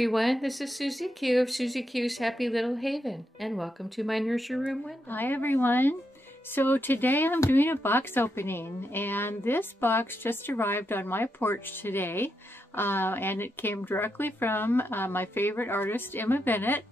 everyone. This is Suzy Q of Suzy Q's Happy Little Haven, and welcome to my nursery room window. Hi everyone. So today I'm doing a box opening, and this box just arrived on my porch today, uh, and it came directly from uh, my favorite artist, Ema Bennett.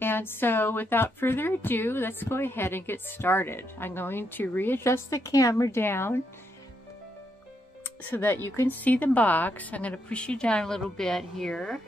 And so without further ado, let's go ahead and get started. I'm going to readjust the camera down so that you can see the box. I'm going to push you down a little bit here.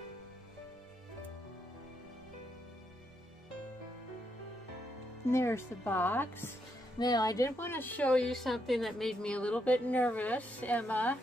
There's the box. Now, I did want to show you something that made me a little bit nervous, Ema.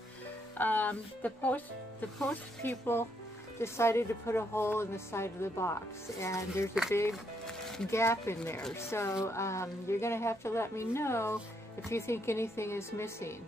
Um, the post the post people decided to put a hole in the side of the box, and there's a big gap in there. So um, you're going to have to let me know if you think anything is missing.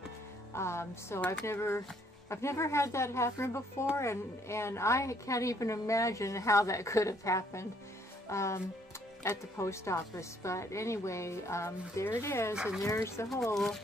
Um, so I've never I've never had that happen before, and and I can't even imagine how that could have happened. Um, at the post office. But anyway, um, there it is, and there's the hole.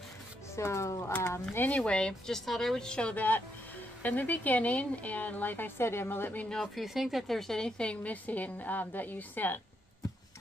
So um, anyway, just thought I would show that in the beginning. And like I said, Ema, let me know if you think that there's anything missing um, that you sent.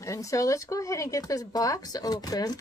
And so let's go ahead and get this box open.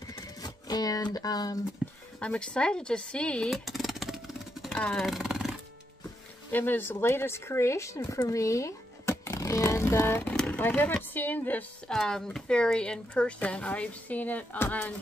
And um, I'm excited to see um, Ema's latest creation for me. And uh, I haven't seen this um, fairy in person. I've seen it on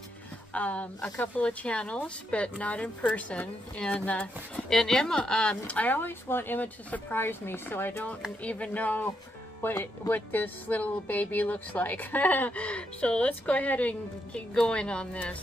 um, a couple of channels, but not in person. And uh, and Ema, um, I always want Ema to surprise me, so I don't even know what it, what this little baby looks like. so let's go ahead and get going on this.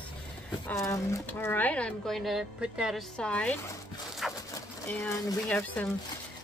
Um, all right, I'm going to put that aside. And we have some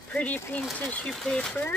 pretty pink tissue paper.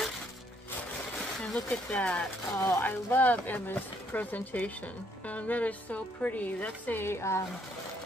And look at that. Oh, I love Ema's presentation. Um, that is so pretty. That's a, um,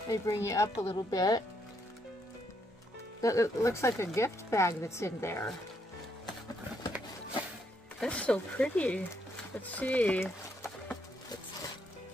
they bring you up a little bit. It looks like a gift bag that's in there. That's so pretty. Let's see.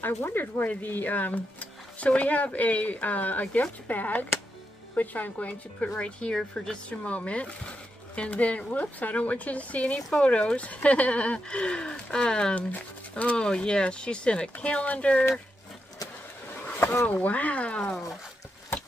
I wondered why the, um, so we have a, uh, a gift bag, which I'm going to put right here for just a moment. And then, whoops, I don't want you to see any photos. um, oh, yeah, she sent a calendar. Oh, wow.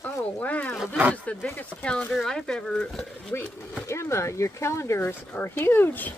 Oh, wow. This is the biggest calendar I've ever... We, Ema, your calendars are huge.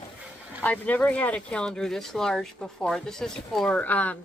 I've never had a calendar this large before. This is for um,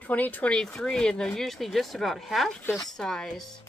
2023, and they're usually just about half this size.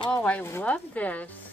Oh, I love this.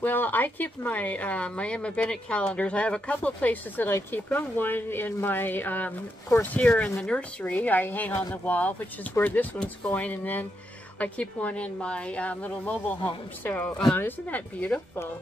Well, I keep my uh, my Ema Bennett calendars. I have a couple of places that I keep them. One in my, um, of course, here in the nursery, I hang on the wall, which is where this one's going, and then I keep one in my um, little mobile home. So, uh, isn't that beautiful?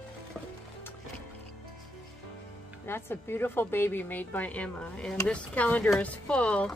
That's a beautiful baby made by Ema, and this calendar is full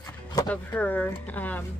of her um,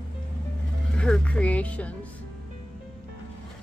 her creations.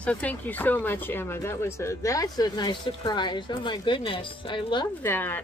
So thank you so much, Ema. That was a that's a nice surprise. Oh my goodness, I love that.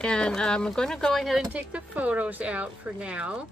And I'm going to go ahead and take the photos out for now.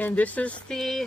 And this is the,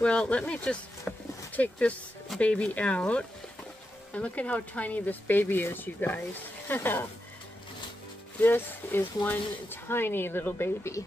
well, let me just take this baby out. And look at how tiny this baby is, you guys. this is one tiny little baby.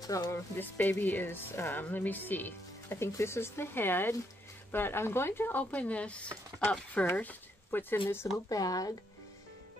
So this baby is, um, let me see, I think this is the head, but I'm going to open this up first, what's in this little bag.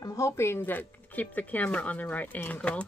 I'm hoping that keep the camera on the right angle.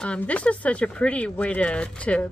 Um, this is such a pretty way to, to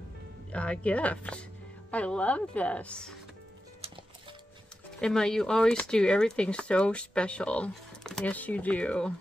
uh, gift. I love this. Ema, you always do everything so special. Yes, you do.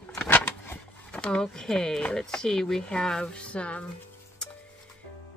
Okay, let's see. We have some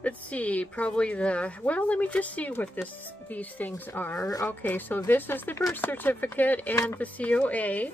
let's see, probably the, well, let me just see what this these things are. Okay, so this is the birth certificate and the COA.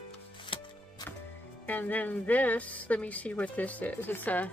And then this, let me see what this is. It's a,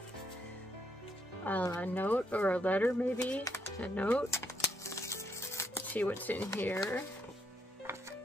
a note or a letter, maybe? A note. Let's see what's in here.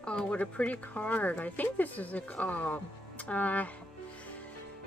Oh, what a pretty card. I think this is a, oh, uh,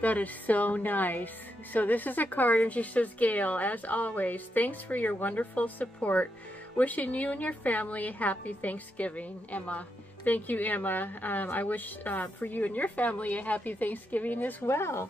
that is so nice. So this is a card and she says, Gail, as always, thanks for your wonderful support. Wishing you and your family a happy Thanksgiving. Ema, thank you, Ema. Um, I wish uh, for you and your family a happy Thanksgiving as well.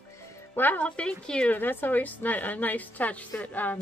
Wow, thank you. That's always a nice touch that um,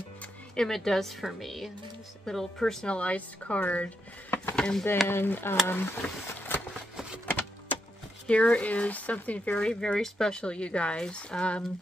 Ema does for me. This little personalized card. And then um, here is something very, very special, you guys. Um,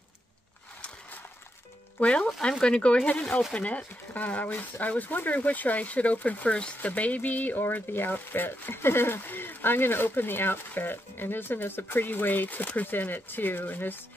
well, I'm going to go ahead and open it. Uh, I was I was wondering which I should open first, the baby or the outfit. I'm going to open the outfit, and isn't this a pretty way to present it too? And this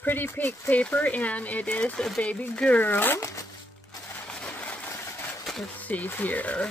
pretty pink paper, and it is a baby girl. Let's see here.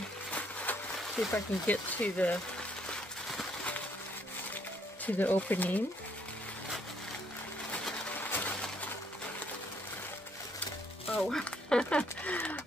See if I can get to the to the opening. Oh,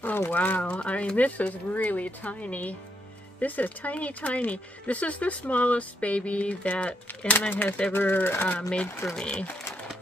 oh wow. I mean, this is really tiny. This is tiny, tiny. This is the smallest baby that Ema has ever uh, made for me.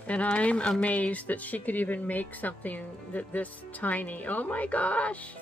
And I'm amazed that she could even make something that this tiny. Oh my gosh.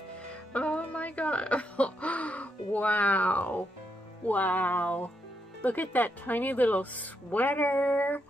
Oh my god. wow. Wow. Look at that tiny little sweater.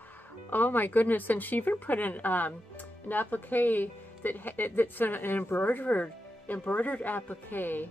Oh my goodness. And she even put an, um, an applique that that's an embroidered embroidered applique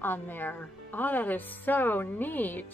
on there. Oh, that is so neat.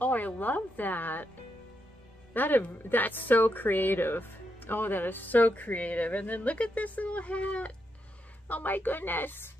Oh, I love that. That is, that's so creative. Oh, that is so creative. And then look at this little hat. Oh my goodness.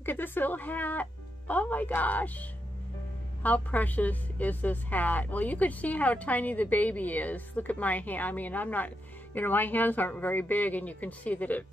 Look at this little hat. Oh my gosh. How precious is this hat? Well, you could see how tiny the baby is. Look at my hand. I mean, I'm not you know, my hands aren't very big and you can see that it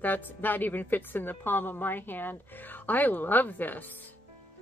that's that even fits in the palm of my hand. I love this.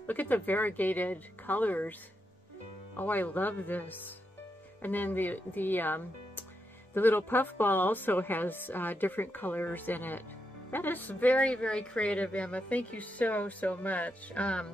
Look at the variegated colors. Oh, I love this. And then the the um, the little puff ball also has uh, different colors in it. That is very, very creative, Ema. Thank you so, so much. Um,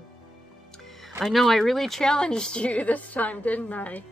I know I really challenged you this time, didn't I?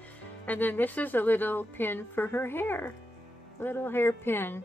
And then this is a little pin for her hair little hair pin.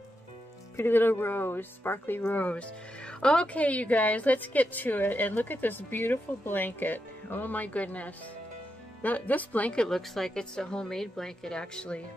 Pretty little rose, sparkly rose. Okay, you guys, let's get to it. And look at this beautiful blanket. Oh my goodness. That, this blanket looks like it's a homemade blanket, actually.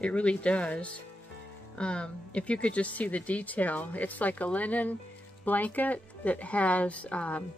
It really does. Um, if you could just see the detail. It's like a linen blanket that has um,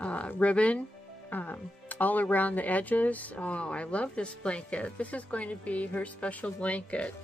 uh, ribbon um, all around the edges. Oh, I love this blanket. This is going to be her special blanket.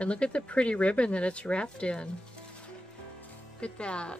And look at the pretty ribbon that it's wrapped in. Look at that.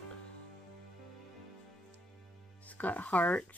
It's got hearts.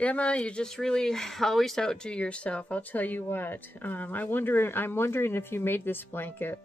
Ema, you just really always outdo yourself. I'll tell you what. Um, I wonder. I'm wondering if you made this blanket.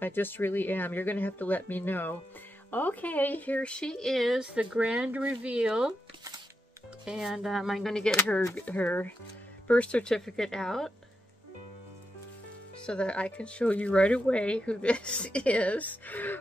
I just really am. You're going to have to let me know. Okay, here she is, the grand reveal. And um, I'm going to get her her birth certificate out so that I can show you right away who this is.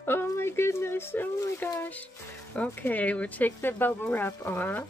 Oh my goodness, oh my gosh. Okay, we'll take the bubble wrap off.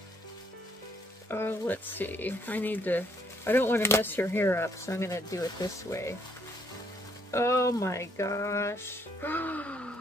Oh, let's see. I need to, I don't want to mess her hair up, so I'm going to do it this way. Oh my gosh.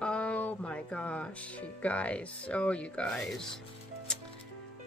Oh my gosh, you guys. Oh, you guys.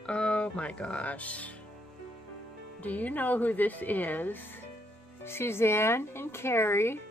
Oh my gosh. Do you know who this is? Suzanne and Carrie.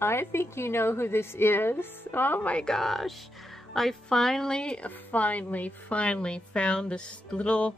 I think you know who this is. Oh my gosh. I finally, finally, finally found this little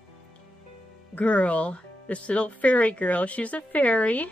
girl. This little fairy girl. She's a fairy.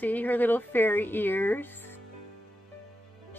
See her little fairy ears.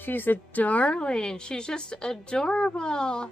She's a darling. She's just adorable.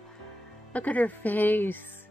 Look at her face.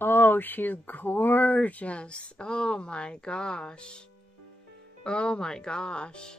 Oh, she's gorgeous. Oh my gosh. Oh my gosh.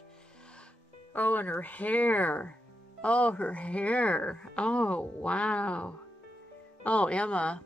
Oh, and her hair. Oh, her hair. Oh, wow. Oh, Ema.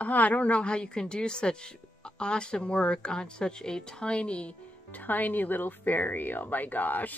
Oh, I don't know how you can do such awesome work on such a tiny, tiny little fairy. Oh my gosh.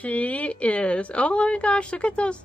She is. Oh my gosh, look at those.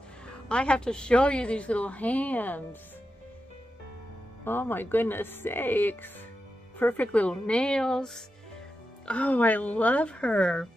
I have to show you these little hands. Oh my goodness sakes. Perfect little nails. Oh, I love her.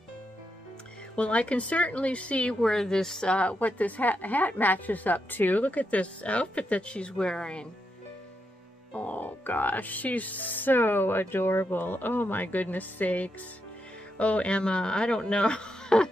Well, I can certainly see where this, uh, what this hat, hat matches up to. Look at this outfit that she's wearing. Oh gosh, she's so adorable. Oh my goodness sakes. Oh Ema, I don't know.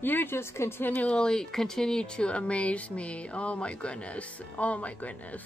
you just continually continue to amaze me. Oh my goodness. Oh my goodness.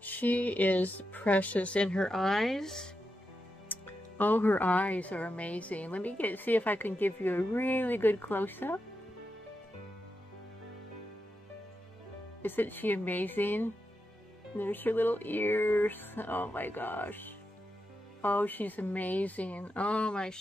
She is precious in her eyes. Oh, her eyes are amazing. Let me get see if I can give you a really good close-up. Isn't she amazing? There's her little ears. Oh my gosh. Oh, she's amazing. Oh my.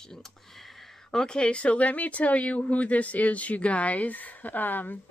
Okay, so let me tell you who this is, you guys. Um,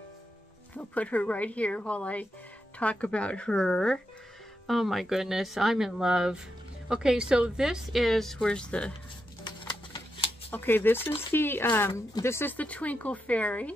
I'll put her right here while I talk about her. Oh my goodness, I'm in love. Okay, so this is, where's the, okay, this is the, um, this is the Twinkle Fairy.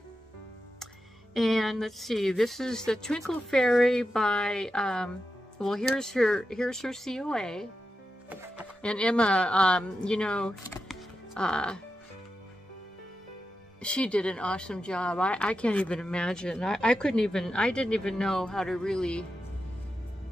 And let's see, this is the Twinkle Fairy by, um, well, here's her, here's her COA. And Ema, um, you know, uh, she did an awesome job. I, I can't even imagine. I, I couldn't even, I didn't even know how to really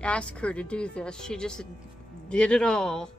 ask her to do this. She just did it all.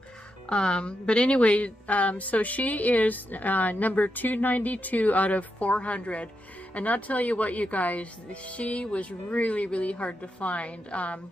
Um, but anyway, um, so she is uh, number 292 out of 400. And I'll tell you what, you guys, she was really, really hard to find. Um,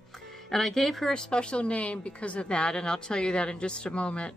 and I gave her a special name because of that, and I'll tell you that in just a moment.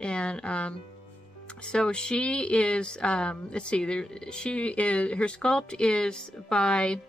And um, so she is, um, let's see, there, she is, her sculpt is by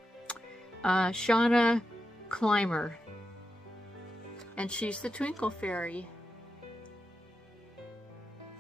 uh, Shawna Clymer. And she's the Twinkle Fairy.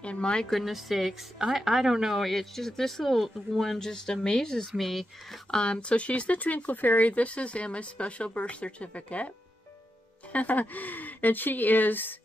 And my goodness sakes, I, I don't know, it's just, this little one just amazes me. Um, so she's the Twinkle Fairy. This is Ema's special birth certificate. and she is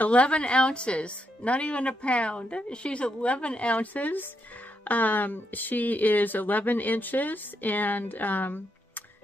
11 ounces, not even a pound. She's 11 ounces. Um, she is 11 inches and um,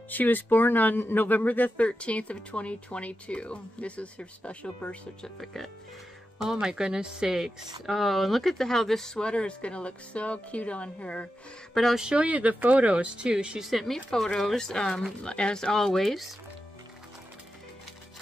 she was born on November the 13th of 2022. This is her special birth certificate. Oh my goodness sakes. Oh, and look at the, how this sweater is going to look so cute on her. But I'll show you the photos too. She sent me photos, um, as always.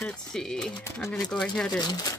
Let's see. I'm going to go ahead and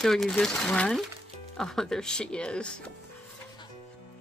show you this one. Oh, there she is.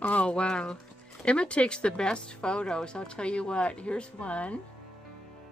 Oh, wow. Ema takes the best photos. I'll tell you what. Here's one.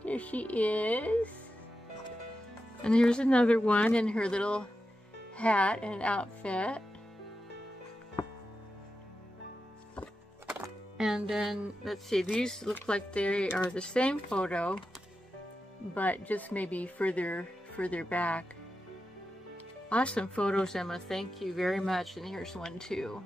There she is. And here's another one in her little hat and outfit. And then, let's see, these look like they are the same photo, but just maybe further, further back. Awesome photos, Ema. Thank you very much. And here's one too.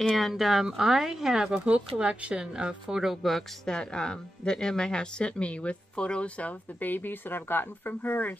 And um, I have a whole collection of photo books that um, that Ema has sent me with photos of the babies that I've gotten from her.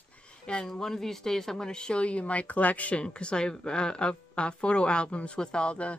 And, one of these days I'm going to show you my collection because I have uh, uh, photo albums with all the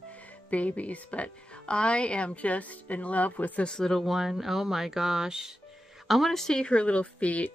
babies. But I am just in love with this little one. Oh my gosh. I want to see her little feet.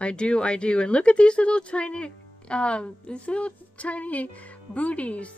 I do, I do. And look at these little tiny, uh, these little tiny booties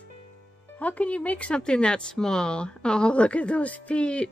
how can you make something that small? Oh, look at those feet.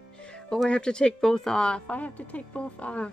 Oh, I have to take both off. I have to take both off.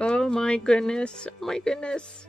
Oh my goodness. Oh my goodness.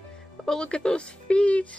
Oh, look at those feet.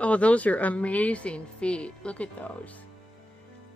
Oh, those are amazing feet. Look at those.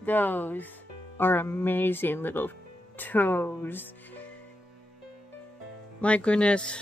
Those are amazing little toes. My goodness.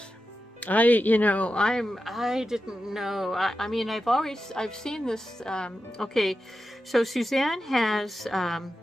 I, you know, I'm, I didn't know. I, I mean, I've always, I've seen this, um, okay, so Suzanne has, um,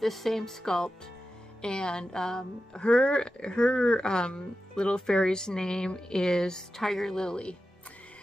the same sculpt, and, um, her, her, um, little fairy's name is Tiger Lily.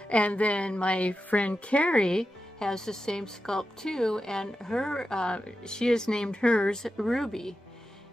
And then my friend Carrie has the same sculpt too, and her, uh, she has named hers Ruby.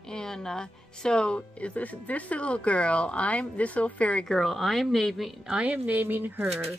And uh, so this this little girl, I'm this little fairy girl. I am naming I am naming her.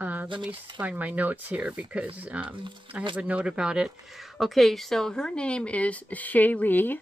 Uh, let me find my notes here because um, I have a note about it. Okay, so her name is Shaylee,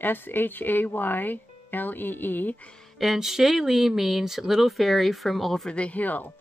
S H A Y L E E, and Shaylee means little fairy from over the hill.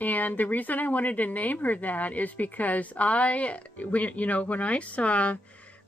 And the reason I wanted to name her that is because I, when you know, when I saw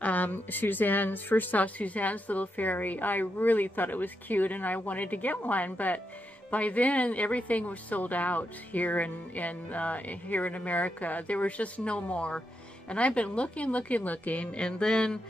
um, Suzanne's, first saw Suzanne's little fairy, I really thought it was cute and I wanted to get one, but by then everything was sold out here in, in uh, here in America. There was just no more. And I've been looking, looking, looking, and then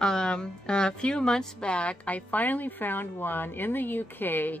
um, a few months back, I finally found one in the UK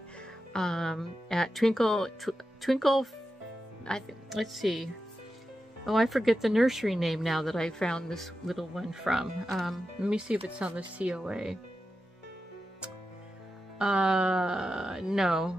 um, at Twinkle, Tw Twinkle, I let's see, Oh, I forget the nursery name now that I found this little one from. Um, let me see if it's on the COA. Uh, no.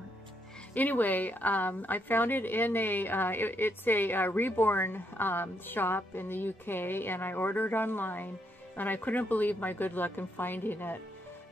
Anyway, um, I found it in a, uh, it, it's a, a reborn um, shop in the UK, and I ordered online, and I couldn't believe my good luck in finding it.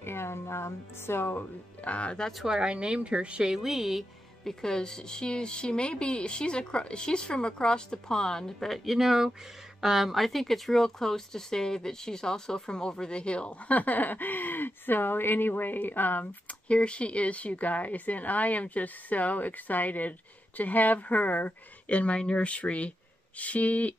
And um, so uh, that's why I named her Shaylee, because she she may be she's across she's from across the pond, but you know, um, I think it's real close to say that she's also from over the hill. so anyway, um, here she is, you guys, and I am just so excited to have her in my nursery. She,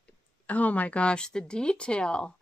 oh my gosh, the detail.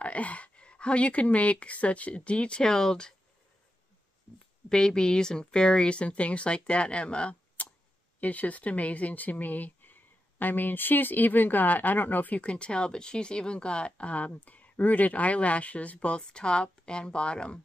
how you can make such detailed babies and fairies and things like that, Ema. It's just amazing to me. I mean, she's even got, I don't know if you can tell, but she's even got um, rooted eyelashes, both top and bottom.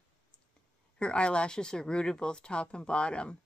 Her eyelashes are rooted both top and bottom.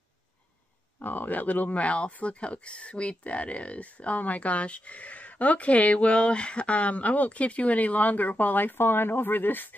Oh, that little mouth. Look how sweet that is. Oh my gosh. Okay, well, um, I won't keep you any longer while I fawn over this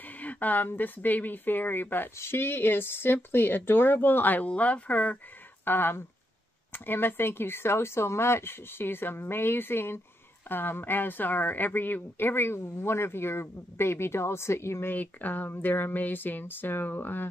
um, this baby fairy, but she is simply adorable. I love her. Um, Ema, thank you so, so much. She's amazing, um, as are every every one of your baby dolls that you make. Um, they're amazing. So uh,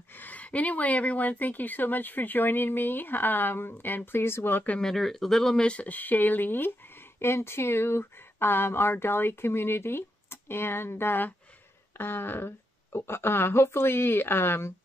anyway, everyone, thank you so much for joining me. Um, and please welcome little Miss Shaylee into um, our Dolly community. And uh, uh, uh, hopefully, um,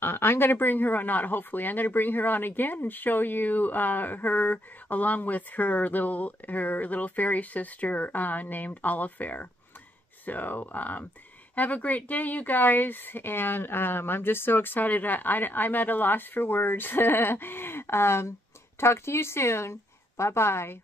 uh, I'm going to bring her on, not hopefully, I'm going to bring her on again and show you uh, her along with her little her little fairy sister uh, named Olifair. So, um, have a great day, you guys. And um, I'm just so excited. I, am at a loss for words. um, talk to you soon. Bye-bye.